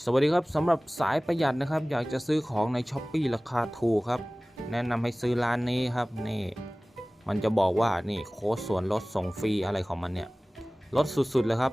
สวัสดีครับสำหรับสายประหยัดนะครับ อยากจะซื้อของในช้อปปีราคาถูกครับ แนะนำให้ซื้อร้านนี้ครับนี่มันจะบอกว่านี่โค้ดส่วนลดส่งฟรีอะไรของมันเนี่ยลดสุดๆเลยครับ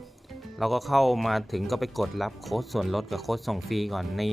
เราก็เข้ามาถึงก็ไปกดรับโค้ดส่วนลดกับโค้ดส่งฟรีก่อนใน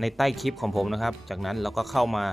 ในใต้คลิปของผมนะครับ จากนั้นเราก็เข้ามา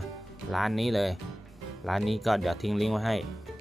ร้านนี้เลย ร้านนี้ก็เดี๋ยวทิ้งลิงก์ไว้ให้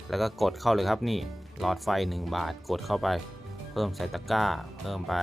แล้วก็กดเข้าเลยครับนี่หลอดไฟ 1 บาทกดเข้าไป เพิ่มใส่ตะกร้า เพิ่มไป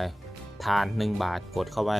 ทาน 1 บาทกดเข้าไป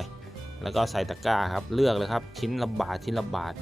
แล้วก็ใส่ตะกร้าครับเลือกเลยครับชิ้นละบาทชิ้นละบาท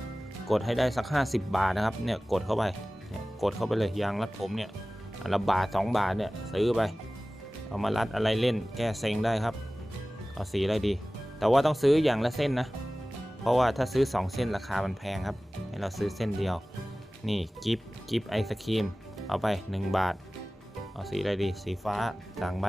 กดให้ได้สัก 50 บาทนะครับเนี่ยกดเข้าไปเนี่ยกดเข้าไปเลยยางรัดผมเนี่ยอันละบาท 2 บาทเนี่ยซื้อไป เอามารัดอะไรเล่นแก้เซ็งได้ครับ เอาสีอะไรดี แต่ว่าต้องซื้ออย่างละเส้นนะ เพราะว่าถ้าซื้อ 2 เส้นราคามันแพงครับ ให้เราซื้อเส้นเดียว นี่กิฟกิฟไอศครีมเอาไป 1 บาท เอาสีอะไรดี สีฟ้าสั่งไป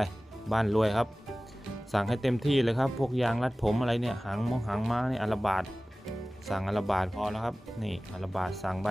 บ้านรวยครับ สั่งให้เต็มที่เลยครับ พวกยางรัดผมอะไรเนี่ยหางมองหางม้านี่ยอัลบาทสั่งอัลบาทพอแล้วครับ นี่อัลบาทสั่งไป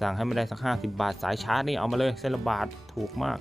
สั่งให้ไม่ได้สักห้าสิบาทสายชาร์จนี่เอามาเลยเส้นละบาทถูกมาก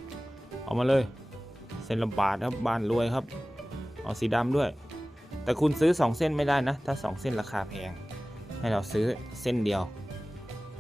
เอามาเลยเส้นละบาทครับบ้านรวยครับ เอาสีดำด้วย แต่คุณซื้อ 2 เส้นไม่ได้นะ ถ้า 2 เส้นราคาแพง ให้เราซื้อเส้นเดียว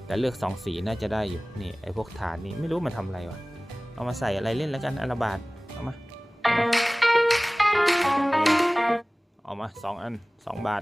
แต่เลือก 2 สีน่าจะได้อยู่ นี่ไอ้พวกฐานนี่ไม่รู้มาทำอะไรวะ เอามาใส่อะไรเล่นแล้วกันอัลบาทเอามาเอามา เอามาสองอัน2บาท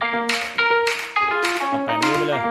เอาแปะนิ้วไปเลย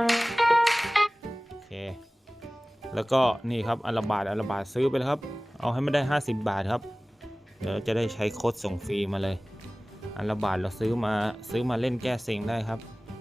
โอเคแล้วก็นี่ครับอันละบาทอันละบาทซื้อไปเลยครับ เอาให้ไม่ได้ 50 บาทครับ เดี๋ยวจะได้ใช้โค้ดส่งฟรีมาเลย อันละบาทเราซื้อมาซื้อมาเล่นแก้เซ็งได้ครับ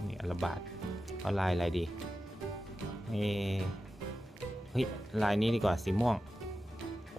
นี่อันละบาทเอาลายอะไรดีเออเฮ้ยลายนี้ดีกว่าสีม่วง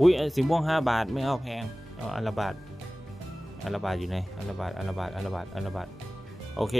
อุ้ยสีม่วง 5 บาทไม่เอาแพงเอาอันละบาท อัลบาทอยู่ไหนอัลบาทอัลบาทอัลบาทอัลบาทโอเค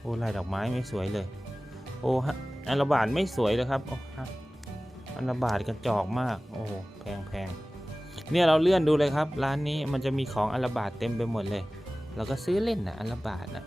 โอ้ลายดอกไม้ไม่สวยเลย โอ้ฮะอัลบาทไม่สวยเลยครับโอ้ฮะอัลบาทกระจอกมาก โอ้แพงแพงเนี่ยเราเลื่อนดูเลยครับ ร้านนี้มันจะมีของอัลบาทเต็มไปหมดเลย เราก็ซื้อเล่นนะอัลบาทนะ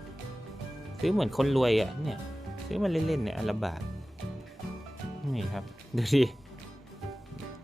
ซื้อเหมือนคนรวยอะ่ะเนี่ยซื้อมาเล่นๆเนี่ยอัลบาทนี่ครับดูดิ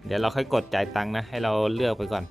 เดี๋ยวเราค่อยกดจ่ายตังค์นะ ให้เราเลือกไปก่อน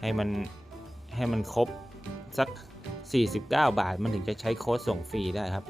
ให้มัน ให้มันครบสัก 49 บาท มันถึงจะใช้โค้ดส่งฟรีได้ครับ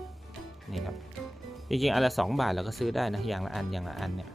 นี่ครับ จริงๆ อันละ 2 บาทเราก็ซื้อได้นะ อย่างละอัน อย่างละอันเนี่ย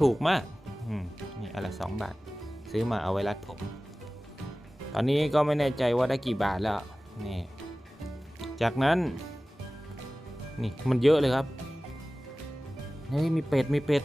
ถูกมาก อืม นี่อันละ 2 บาท ซื้อมาเอาไว้รัดผม ตอนนี้ก็ไม่แน่ใจว่าได้กี่บาทแล้ว นี่ จากนั้น นี่มันเยอะเลยครับเฮ้ยมีเป็ด มีเป็ด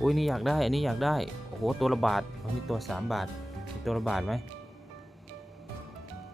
อุ้ยนี่อยากได้ อันนี้อยากได้ โอ้โห ตัวละบาทอันนี้ตัว 3 บาท มีตัวละบาทไหม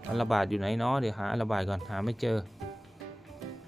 อัลบาทอยู่ไหนเนาะเดี๋ยวหาอัลบาทก่อนหาไม่เจอ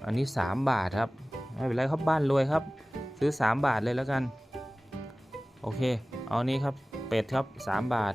อันนี้ 3 บาทครับไม่เป็นไรครับบ้านรวยครับ ซื้อ 3 บาทเลยแล้วกัน โอเค เอานี้ครับเป็ดครับ 3 บาท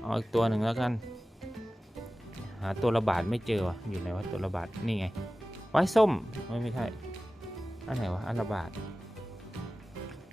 เอาอีกตัวหนึ่งแล้วกัน หาตัวระบาดไม่เจอวะอยู่ไหนวะตัวระบาดนี่ไงไว้ส้มไม่ใช่อันไหนวะอันระบาด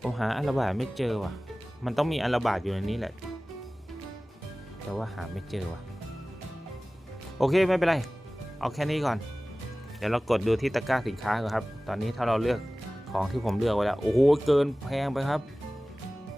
ผมหาอันระบาดไม่เจอวะมันต้องมีอันระบาดอยู่ในนี้แหละ แต่ว่าหาไม่เจอวะ โอเคไม่เป็นไร เอาแค่นี้ก่อน เดี๋ยวเรากดดูที่ตะกร้าสินค้าก่อนครับ ตอนนี้ถ้าเราเลือกของที่ผมเลือกไว้แล้ว โอ้โห เกินแพงไปครับ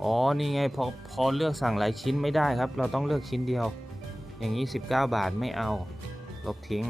อ๋อ นี่ไงพอพอเลือกสั่งหลายชิ้นไม่ได้ครับ เราต้องเลือกชิ้นเดียว อย่างนี้ 19 บาทไม่เอา ลบทิ้ง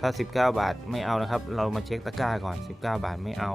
ถ้า 19 บาทไม่เอานะครับ เรามาเช็คตะกร้าก่อน 19 บาทไม่เอา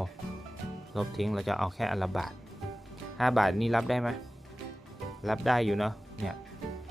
ลบทิ้ง เราจะเอาแค่อันละบาท 5 บาทนี่รับได้ไหมรับได้อยู่เนาะ เนี่ย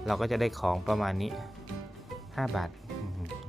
เราก็จะได้ของประมาณนี้ 5 บาท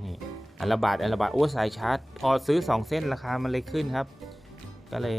นี่อันละบาทอันละบาทโอ้สายชาร์จ พอซื้อ 2 เส้นราคามันเลยขึ้นครับ ก็เลย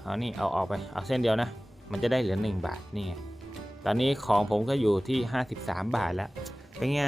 เอานี่เอาออกไปเอาเส้นเดียวนะ มันจะได้เหลือ 1 บาทนี่ไงตอนนี้ของผมก็อยู่ที่ 53 บาทแล้วเป็นไง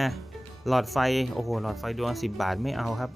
หลอดไฟโอ้โหหลอดไฟดวง 10 บาทไม่เอาครับ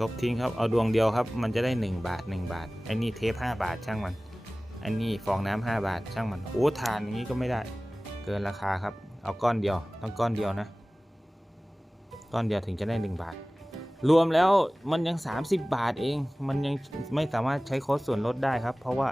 ลบทิ้งครับเอาดวงเดียวครับ มันจะได้ 1 บาท 1 บาทไอ้นี่เทป5บาทช่างมันอันนี้ฟองน้ำ5บาทช่างมันโอ้ทานอย่างนี้ก็ไม่ได้ เกินราคาครับ เอาก้อนเดียวต้องก้อนเดียวนะ ก้อนเดียวถึงจะได้ 1 บาท รวมแล้วมันยัง 30 บาทเอง มันยังไม่สามารถใช้โค้ดส่วนลดได้ครับ เพราะว่า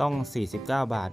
ต้อง 49 บาท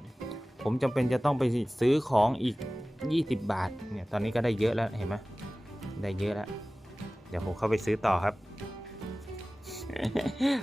ผมจำเป็นจะต้องไปซื้อของอีก 20 บาท เนี่ยตอนนี้ก็ได้เยอะแล้วเห็นไหมได้เยอะแล้ว เดี๋ยวผมเข้าไปซื้อต่อครับ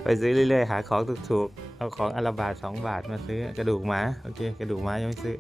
ไปซื้อเรื่อยๆหาของถูกๆ เอาของอัลบาท 2 บาทมาซื้อกระดูกหมาโอเค กระดูกหมายังไม่ซื้อ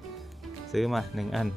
ซื้อมา 1 อัน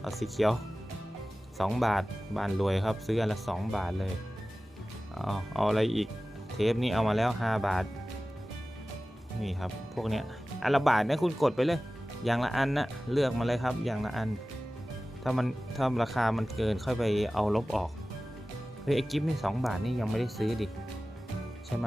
เอาสีเขียว 2 บาทบานรวยครับซื้ออันละ 2 บาทเลยเอาเอาอะไรอีกเทปนี้เอามาแล้ว 5 บาท นี่ครับพวกเนี้ยอันละบาทนะคุณกดไปเลย อย่างละอันนะเลือกมาเลยครับอย่างละอัน ถ้ามันถ้าราคามันเกินค่อยไปเอาลบออกเฮ้ยไอกิฟนี่สบาทนี่ยังไม่ได้ซื้อดิใช่ไหม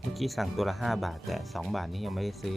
เมื่อกี้สั่งตัวละ 5 บาท แต่ 2 บาทนี่ยังไม่ได้ซื้อ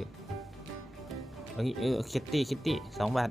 เฮ้ยเออคิตตี้คิตตี้สองบาท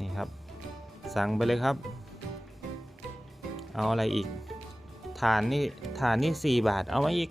นี่ครับ สั่งไปเลยครับ เอาอะไรอีก ฐานนี่ฐานนี่4บาท เอามาอีก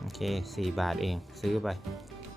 โอเค 4 บาทเองซื้อไป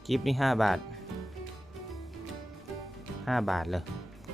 กิฟนี่ 5 บาท 5 บาทเลย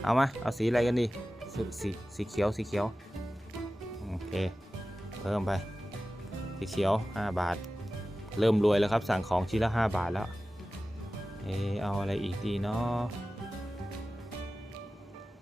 เอามา เอาสีอะไรกันดีสสีสีเขียวสีเขียว โอเค เพิ่มไป สีเขียว 5 บาท เริ่มรวยแล้วครับ สั่งของชิ้นละ 5 บาทแล้ว เออเอาอะไรอีกดีเนาะ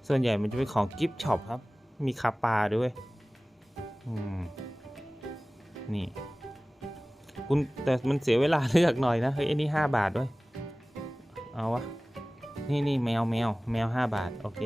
ส่วนใหญ่มันจะเป็นของกิฟต์ช็อปครับ มีคาปาด้วยอืมนี่คุณแต่มันเสียเวลาเลือกหน่อยนะ เฮ้ยอันนี้ห้าบาทด้วย เอาวะ นี่นี่แมวแมวแมวห้าบาท โอเค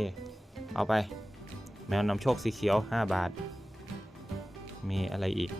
เอาไป แมวนำโชคสีเขียวห้าบาท มีอะไรอีก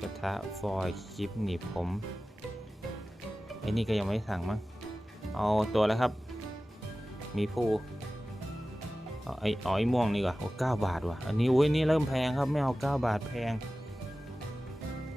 กระทะฟอยล์คลิปหนีบผมไอ้นี่ก็ยังไม่สั่งมั้ง เอาตัวแล้วครับ มีผู้ ไอ้อ๋อไอ้ม่วงนี่ก่อนโอ้เก้าบาทว่ะ อันนี้อุ้ยนี่เริ่มแพงครับ ไม่เอาเก้าบาทแพง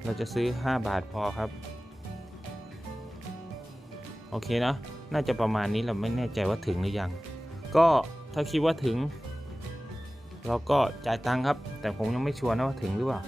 เราจะซื้อ5บาทพอครับ โอเคนะ น่าจะประมาณนี้เราไม่แน่ใจว่าถึงหรือยัง ก็ถ้าคิดว่าถึง เราก็จ่ายตังค์ครับ แต่ผมยังไม่ชัวร์นะว่าถึงหรือเปล่า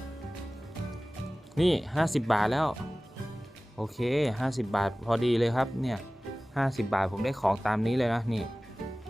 นี่ 50 บาทแล้ว โอเค 50 บาทพอดีเลยครับ เนี่ย50 บาทผมได้ของตามนี้เลยนะ นี่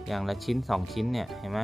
อย่างละชิ้น 2 ชิ้นเนี่ยเห็นไหม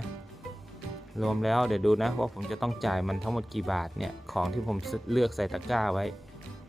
รวมแล้วเดี๋ยวดูนะว่าผมจะต้องจ่ายมันทั้งหมดกี่บาทเนี่ยของที่ผมเลือกใส่ตะกร้าไว้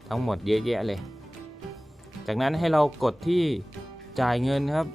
ทั้งหมดเยอะแยะเลย จากนั้นให้เรากดที่จ่ายเงินครับ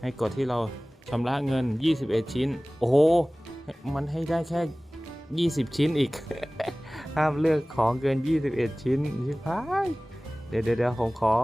ให้กดที่เราชำระเงิน 21 ชิ้น โอ้โห มันให้ได้แค่ 20 ชิ้นอีก ห้ามเลือกของเกิน 21 ชิ้นชิบหายเดี๋ยวเดี๋ยวผมขอ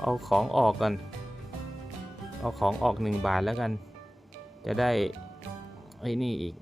เอาของออกก่อน เอาของออก1บาทแล้วกัน จะได้ไอ้นี่อีก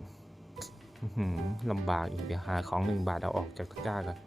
ลำบากอีกเดี๋ยวหาของ1บาทเอาออกจากตะกร้าก่อน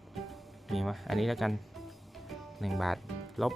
มีไหมอันนี้แล้วกัน1บาทลบ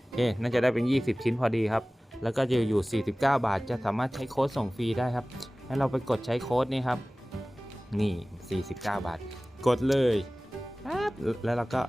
โอเคน่าจะได้เป็น 20 ชิ้นพอดีครับ แล้วก็จะอยู่ 49 บาท จะสามารถใช้โค้ดส่งฟรีได้ครับ ให้เราไปกดใช้โค้ดนี่ครับ นี่ 49 บาท กดเลยปั๊บแล้วเราก็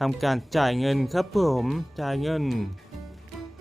ทำการจ่ายเงินครับผม จ่ายเงิน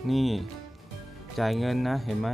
นี่จ่ายเงินนะเห็นไหม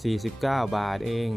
49 บาทเอง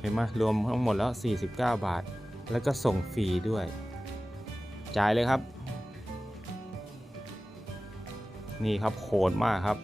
เห็นไหมรวมทั้งหมดแล้ว 49 บาท แล้วก็ส่งฟรีด้วย จ่ายเลยครับ นี่ครับโหดมากครับ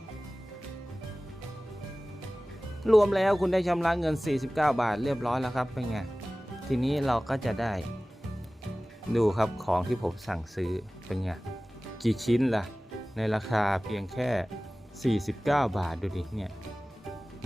รวมแล้วคุณได้ชำระเงิน 49 บาทเรียบร้อยแล้วครับเป็นไง ทีนี้เราก็จะได้ ดูครับของที่ผมสั่งซื้อเป็นไง กี่ชิ้นล่ะ ในราคาเพียงแค่ 49 บาทดูดิเนี่ย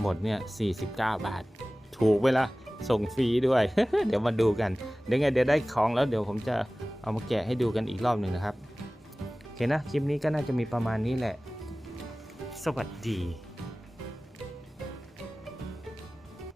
หมดเนี่ย 49 บาท ถูกไปละส่งฟรีด้วย เดี๋ยวมาดูกัน เดี๋ยวไงเดี๋ยวได้ของแล้วเดี๋ยวผมจะเอามาแกะให้ดูกันอีกรอบหนึ่งนะครับ โอเคนะ คลิปนี้ก็น่าจะมีประมาณนี้แหละ สวัสดี